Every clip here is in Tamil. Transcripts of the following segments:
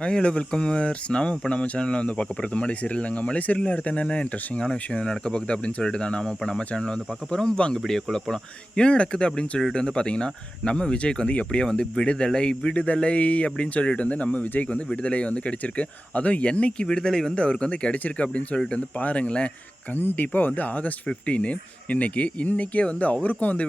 ஹாய் ஹலோ வெல்கமர்ஸ் நாம இப்போ நம்ம சேனலில் வந்து பார்க்க போகிறது மலை சீரியல்ங்க மலை சீரியலில் அடுத்து என்னென்ன இன்ட்ரெஸ்டிங்கான விஷயம் நடக்க போகுது அப்படின்னு சொல்லிட்டு தான் நாம இப்போ நம்ம சேனலில் வந்து பார்க்க போகிறோம் வாங்க வீடியோக்குள்ளே போகலாம் என்ன நடக்குது அப்படின்னு சொல்லிட்டு வந்து பார்த்தீங்கன்னா நம்ம விஜய்க்கு வந்து எப்படியோ வந்து விடுதலை விடுதலை அப்படின்னு சொல்லிட்டு வந்து நம்ம விஜய்க்கு வந்து விடுதலை வந்து கிடைச்சிருக்கு. அதுவும் என்னைக்கு விடுதலை வந்து அவருக்கு வந்து கிடைச்சிருக்கு அப்படின்னு சொல்லிட்டு வந்து பாருங்களேன். கண்டிப்பாக வந்து ஆகஸ்ட் ஃபிஃப்டீனு இன்றைக்கி இன்றைக்கே வந்து அவருக்கும் வந்து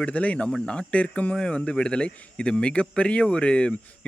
விடுதலை நம்ம நாட்டிற்குமே வந்து விடுதலை. இது மிகப்பெரிய ஒரு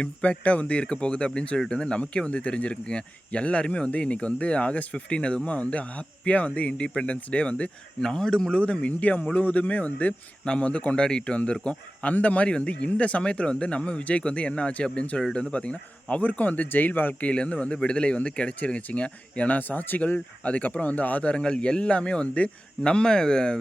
இம்பேக்டாக வந்து இருக்க போகுது அப்படின்னு சொல்லிட்டு வந்து நமக்கு வந்து தெரிஞ்சிருக்குங்க. எல்லாருமே வந்து இன்றைக்கி வந்து ஆகஸ்ட் ஃபிஃப்டீன் அதுவுமா வந்து ஹாப்பியாக வந்து இண்டிபெண்டன்ஸ் டே வந்து நாடு முழுவதும் இந்தியா முழுவதுமே வந்து நம்ம வந்து கொண்டாடிட்டு வந்திருக்கோம். அந்த மாதிரி வந்து இந்த சமயத்தில் வந்து நம்ம விஜய்க்கு வந்து என்ன ஆச்சு அப்படின்னு சொல்லிட்டு வந்து பார்த்திங்கன்னா அவருக்கும் வந்து ஜெயில் வாழ்க்கையிலேருந்து வந்து விடுதலை வந்து கிடச்சிருந்துச்சிங்க. ஏன்னா சாட்சிகள் அதுக்கப்புறம் வந்து ஆதாரங்கள் எல்லாமே வந்து நம்ம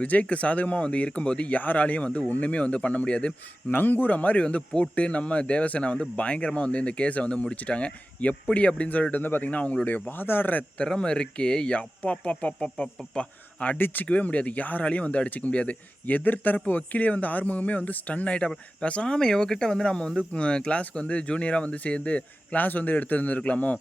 விஜய்க்கு சாதகமாக வந்து இருக்கும்போது யாராலையும் வந்து ஒன்றுமே வந்து பண்ண முடியாது. நங்கூர மாதிரி வந்து போட்டு நம்ம தேவசேனா வந்து பயங்கரமாக வந்து இந்த கேஸை வந்து முடிச்சிட்டாங்க. எப்படி அப்படின்னு சொல்லிட்டு வந்து பார்த்திங்கன்னா அவங்களுடைய வாதாடுற திறமை இருக்கே. அப்பா அப்பா அப்பா. அடிச்சிக்கவே முடியாது. யாராலையும் வந்து அடிச்சிக்க முடியாது. எதிர்த்தரப்பு வக்கீலே வந்து ஆறுமுகமே வந்து ஸ்டன் ஆகிட்டா பேசாமல் இவகிட்ட வந்து நம்ம வந்து கிளாஸ்க்கு வந்து ஜூனியராக வந்து சேர்ந்து கிளாஸ் வந்து எடுத்துருந்துருக்கலாமோ?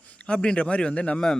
அப்படின்ற மாதிரி வந்து நம்ம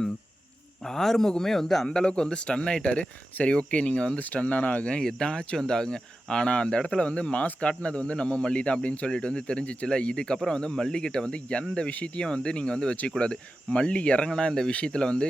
ஆறுமுகமே வந்து அந்த அளவுக்கு வந்து ஸ்டன் ஆகிட்டாரு சரி ஓகே நீங்கள் வந்து ஸ்டன்னான ஆகுங்க எதாச்சும் வந்து ஆகுங்க. ஆனால் அந்த இடத்துல வந்து மாஸ்க் காட்டினது வந்து நம்ம மல்லி தான் அப்படின்னு சொல்லிட்டு வந்து தெரிஞ்சிச்சுல இதுக்கப்புறம் வந்து மல்லிகிட்ட வந்து எந்த விஷயத்தையும் வந்து நீங்கள் வந்து வச்சுக்கூடாது மல்லி இறங்கினா இந்த விஷயத்தில் வந்து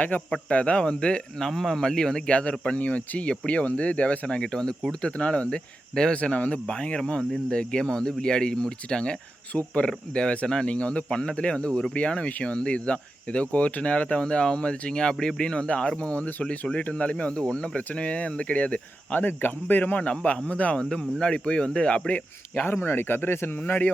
ஏகப்பட்டதாக வந்து நம்ம மல்லி வந்து கேதர் பண்ணி வச்சு எப்படியோ வந்து தேவசேனா கிட்ட வந்து கொடுத்ததுனால வந்து தேவசேனா வந்து பயங்கரமாக வந்து இந்த கேமை வந்து விளையாடி முடிச்சிட்டாங்க. சூப்பர் தேவசேனா. நீங்கள் வந்து பண்ணதுலேயே வந்து ஒருபடியான விஷயம் வந்து இதுதான். ஏதோ கோர்ட்டு நேரத்தை வந்து அவமதிச்சிங்க அப்படி இப்படின்னு வந்து ஆர்வம் வந்து சொல்லி சொல்லிட்டு இருந்தாலுமே வந்து ஒன்றும் பிரச்சனையே வந்து கிடையாது. அது கம்பீரமாக நம்ம அமுதா வந்து முன்னாடி போய் வந்து அப்படியே யார் முன்னாடி? கதிரேசன் முன்னாடியே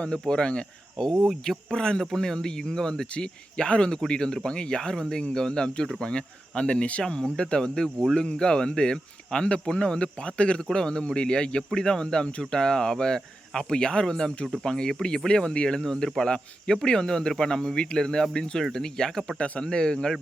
வந்து போகிறாங்க ஓ எப்படா இந்த பொண்ணு வந்து இங்கே வந்துச்சு? யார் வந்து கூட்டிகிட்டு வந்திருப்பாங்க? யார் வந்து இங்கே வந்து அமுச்சு விட்ருப்பாங்க அந்த நிஷா முண்டத்தை வந்து ஒழுங்காக வந்து அந்த பொண்ணை வந்து பார்த்துக்கிறது கூட வந்து முடியலையா? எப்படி தான் வந்து அமுச்சு விட்டா அவள் அப்போ யார் வந்து அமுச்சு விட்ருப்பாங்க எப்படி எப்படியே வந்து எழுந்து வந்திருப்பாளா? எப்படி வந்து வந்திருப்பா நம்ம வீட்டில் இருந்து அப்படின்னு சொல்லிட்டு வந்து ஏகப்பட்ட சந்தேகங்கள்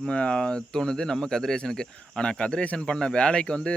தோணுது நம்ம கதிரேசனுக்கு. ஆனால் கதிரேசன் பண்ண வேலைக்கு வந்து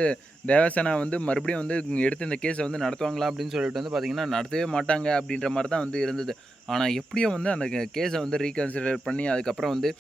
தேவசேனா வந்து மறுபடியும் வந்து எடுத்து இந்த கேஸை வந்து நடத்துவாங்களா? அப்படின்னு சொல்லிட்டு வந்து பார்த்திங்கன்னா நடத்தவே மாட்டாங்க அப்படின்ற மாதிரி தான் வந்து இருந்தது. ஆனால் எப்படியோ வந்து அந்த கேஸை வந்து ரீகன்சிடர் பண்ணி அதுக்கப்புறம் வந்து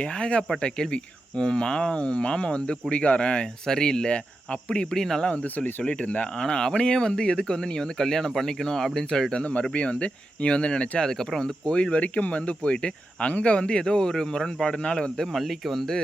ஏகப்பட்ட கேள்வி. உன் மா உன் மாமா வந்து குடிகாரன் சரியில்லை. அப்படி இப்படி நல்லா வந்து சொல்லி சொல்லிட்டு இருந்தேன். ஆனால் அவனையே வந்து எதுக்கு வந்து நீ வந்து கல்யாணம் பண்ணிக்கணும் அப்படின்னு சொல்லிட்டு வந்து மறுபடியும் வந்து நீ வந்து நினச்ச அதுக்கப்புறம் வந்து கோயில் வரைக்கும் வந்து போயிட்டு அங்கே வந்து ஏதோ ஒரு முரண்பாடுனால வந்து மல்லிக்கு வந்து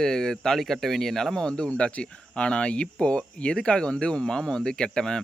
தாலி கட்ட வேண்டிய நிலமை வந்து உண்டாச்சு. ஆனால் இப்போது எதுக்காக வந்து உன் மாமா வந்து கெட்டவன்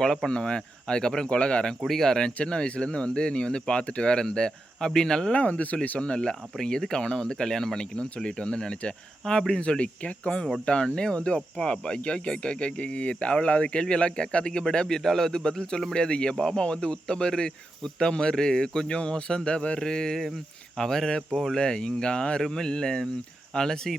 கொலை பண்ணவன் அதுக்கப்புறம் கொலகாரன் குடிகாரன் சின்ன வயசுலேருந்து வந்து நீ வந்து பார்த்துட்டு வேற இருந்த அப்படி நல்லா வந்து சொல்லி சொன்னல அப்புறம் எதுக்கு அவனை வந்து கல்யாணம் பண்ணிக்கணும்னு சொல்லிட்டு வந்து நினச்சேன் அப்படின்னு சொல்லி கேட்கவும் உடனே வந்து அப்பா ஐயா ஐயா, ஐயா, தேவையில்லாத கேள்வியெல்லாம் கேட்காதீங்க மேடம் என்னால் வந்து பதில் சொல்ல முடியாது. என் மாமா வந்து உத்தமர் உத்தமர் கொஞ்சம் வசந்தவர் அவரை போல இங்க யாரும் இல்லை. அலசி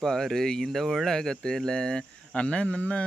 பாரு இந்த உலகத்தில். அண்ணன் அண்ணா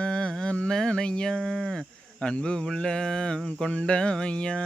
அண்ணன் ஐயா அன்பு உள்ள கொண்டவையா.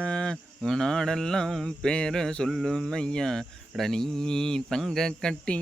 உனாடெல்லாம் பேரை சொல்லும் ஐயா அட நீ தங்க கட்டி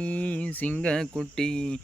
சிங்க குட்டி.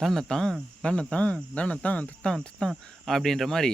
தன்னத்தான் தன்னத்தான் தன்னத்தான் துத்தான் துத்தான் அப்படின்ற மாதிரி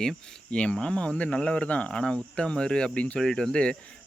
என் மாமா வந்து நல்லவர் தான். ஆனால் உத்தமர் அப்படின்னு சொல்லிட்டு வந்து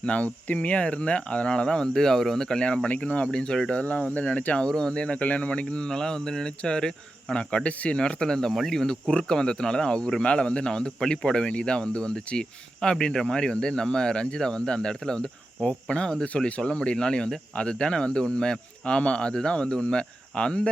நான் உத்திமையாக இருந்தேன். அதனால தான் வந்து அவர் வந்து கல்யாணம் பண்ணிக்கணும் அப்படின்னு சொல்லிட்டு அதெல்லாம் வந்து நினச்சேன். அவரும் வந்து என்ன கல்யாணம் பண்ணிக்கணும்னாலாம் வந்து நினச்சாரு. ஆனால் கடைசி நேரத்தில் இந்த மல்லி வந்து குறுக்க வந்ததுனால தான் அவர் மேலே வந்து நான் வந்து பழி போட வேண்டியதாக வந்து வந்துச்சு. அப்படின்ற மாதிரி வந்து நம்ம ரஞ்சிதா வந்து அந்த இடத்துல வந்து ஓப்பனாக வந்து சொல்லி சொல்ல முடியலனாலையும் வந்து அதுதானே வந்து உண்மை? ஆமாம் அதுதான் வந்து உண்மை. அந்த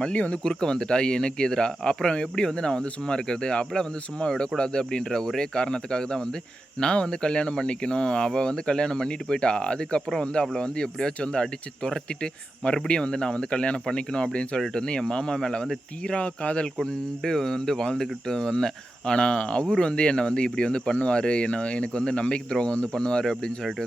மல்லி வந்து குறுக்க வந்துட்டா எனக்கு எதிராக அப்புறம் எப்படி வந்து நான் வந்து சும்மா இருக்கிறது? அவளை வந்து சும்மா விடக்கூடாது அப்படின்ற ஒரே காரணத்துக்காக தான் வந்து நான் வந்து கல்யாணம் பண்ணிக்கணும். அவள் வந்து கல்யாணம் பண்ணிட்டு போயிட்டா. அதுக்கப்புறம் வந்து அவளை வந்து எப்படியாச்சும் வந்து அடித்து துரத்திட்டு மறுபடியும் வந்து நான் வந்து கல்யாணம் பண்ணிக்கணும் அப்படின்னு சொல்லிட்டு வந்து என் மாமா மேலே வந்து தீரா காதல் கொண்டு வந்து வாழ்ந்துக்கிட்டு வந்தேன். ஆனால் அவர் வந்து என்னை வந்து இப்படி வந்து பண்ணுவார். என்னை எனக்கு வந்து நம்பிக்கை துரோகம் வந்து பண்ணுவார் அப்படின்னு சொல்லிட்டு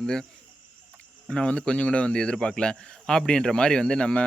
வந்து நான் வந்து கொஞ்சம் கூட வந்து எதிர்பார்க்கல. அப்படின்ற மாதிரி வந்து நம்ம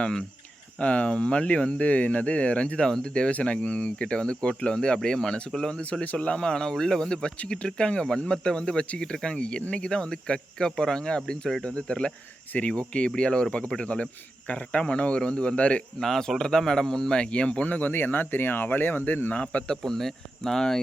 மல்லி வந்து என்னது ரஞ்சிதா வந்து தேவசேனா கிட்ட வந்து கோர்ட்டில் வந்து அப்படியே மனசுக்குள்ளே வந்து சொல்லி சொல்லாமல் ஆனால் உள்ளே வந்து வச்சுக்கிட்டு இருக்காங்க. வன்மத்தை வந்து வச்சுக்கிட்டு இருக்காங்க. என்னைக்கு தான் வந்து கக்க போகிறாங்க அப்படின்னு சொல்லிட்டு வந்து தெரில சரி ஓகே இப்படியால ஒரு பக்கப்பட்டு இருந்தாலும் கரெக்டாக மனோகர் வந்து வந்தார். நான் சொல்கிறதா மேடம் உண்மை. என் பொண்ணுக்கு வந்து என்ன தெரியும்? அவளே வந்து நான் பத்த பொண்ணு. நான்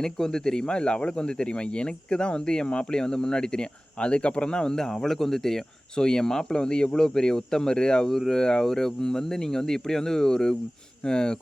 எனக்கு வந்து தெரியுமா? இல்லை அவளுக்கு வந்து தெரியுமா? எனக்கு தான் வந்து என் மாப்பிள்ளையை வந்து முன்னாடி தெரியும். அதுக்கப்புறம் தான் வந்து அவளுக்கு வந்து தெரியும். ஸோ என் மாப்பிள்ளை வந்து எவ்வளோ பெரிய உத்தமர் அவர் அவரை வந்து நீங்கள் வந்து இப்படி வந்து ஒரு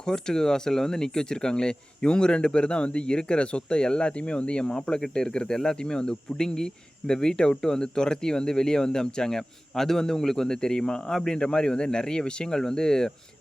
கோர்ட்டு வாசலில் வந்து நிற்க வச்சுருக்காங்களே இவங்க ரெண்டு பேர் தான் வந்து இருக்கிற சொத்தை எல்லாத்தையுமே வந்து என் மாப்பிள்ளை கிட்ட இருக்கிறது எல்லாத்தையுமே வந்து பிடுங்கி இந்த வீட்டை விட்டு வந்து துரத்தி வந்து வெளியே வந்து அமிச்சாங்க. அது வந்து உங்களுக்கு வந்து தெரியுமா? அப்படின்ற மாதிரி வந்து நிறைய விஷயங்கள் வந்து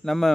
நம்ம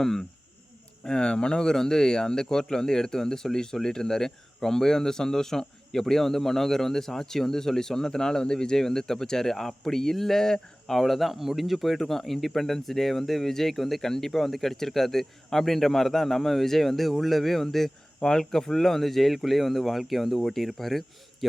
மனோகர் வந்து அந்த கோர்ட்டில் வந்து எடுத்து வந்து சொல்லி சொல்லிட்டு இருந்தார். ரொம்பவே வந்து சந்தோஷம். எப்படியோ வந்து மனோகர் வந்து சாட்சி வந்து சொல்லி சொன்னதுனால வந்து விஜய் வந்து தப்பிச்சாரு. அப்படி இல்லை அவ்வளோதான் முடிஞ்சு போயிட்டுருக்கோம். இண்டிபெண்டன்ஸ் டே வந்து விஜய்க்கு வந்து கண்டிப்பாக வந்து கிடச்சிருக்காது. அப்படின்ற மாதிரி தான் நம்ம விஜய் வந்து உள்ளவே வந்து வாழ்க்கை ஃபுல்லாக வந்து ஜெயிலுக்குள்ளேயே வந்து வாழ்க்கையை வந்து ஓட்டியிருப்பார்.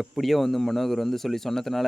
எப்படியோ வந்து மனோகர் வந்து சொல்லி சொன்னதுனால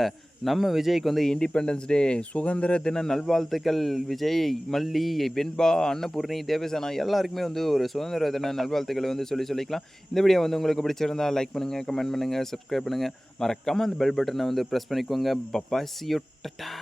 நம்ம விஜய்க்கு வந்து இண்டிபெண்டன்ஸ் டே சுதந்திர தின நல்வாழ்த்துக்கள் விஜய் மல்லி வெண்பா அன்னபூர்ணி தேவசேனா எல்லாருக்குமே வந்து ஒரு சுதந்திர தின நல்வாழ்த்துக்களை வந்து சொல்லி சொல்லிக்கலாம். இந்த வீடியோ வந்து உங்களுக்கு பிடிச்சிருந்தா லைக் பண்ணுங்கள் கமெண்ட் பண்ணுங்கள் சப்ஸ்கிரைப் பண்ணுங்கள் மறக்காமல் அந்த பெல் பட்டனை வந்து ப்ரெஸ் பண்ணிக்கோங்க. பப்பாசியோ டட்டா